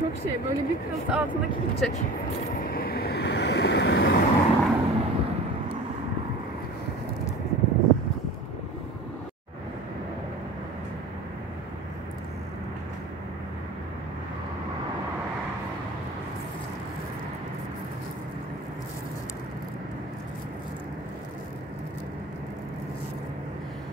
çok şey böyle bir kırılsa altındaki gidecek.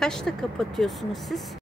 Kaçta kapatıyorsunuz siz?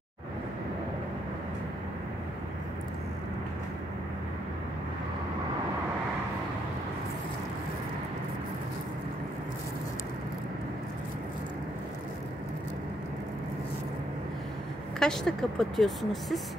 Kaçta kapatıyorsunuz siz?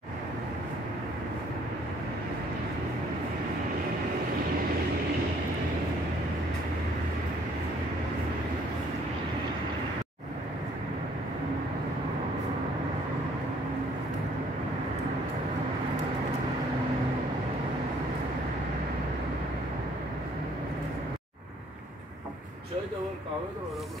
Çay da var, kahve de var abla.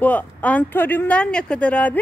Bu antoryumlar ne kadar abi?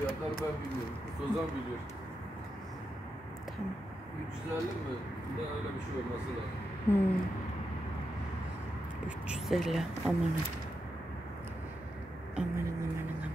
Fiyatları ben bilmiyorum. Sozan biliyor. Tamam. 350 mi? De öyle bir şey olması lazım. Hmm. 350 amanın. Amanın amanın amanın.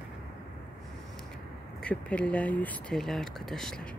Küpeller 100 TL arkadaşlar.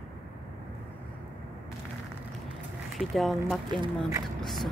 Fide almak en mantıklısı.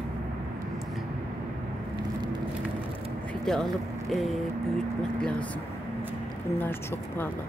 Fide alıp e, büyütmek lazım. Bunlar çok pahalı.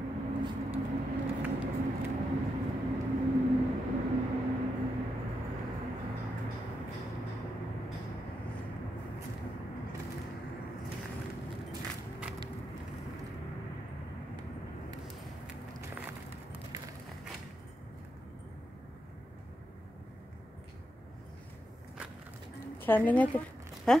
Kendine de... Ha?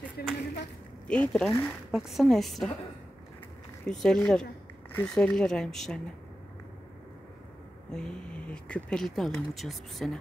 Şekerine bir bak. İyidir anne. Baksana Esra. 150 lira. 150 liraymış anne. Ay, küpeli de alamayacağız bu sene.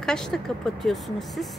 Kaçta kapatıyorsunuz siz?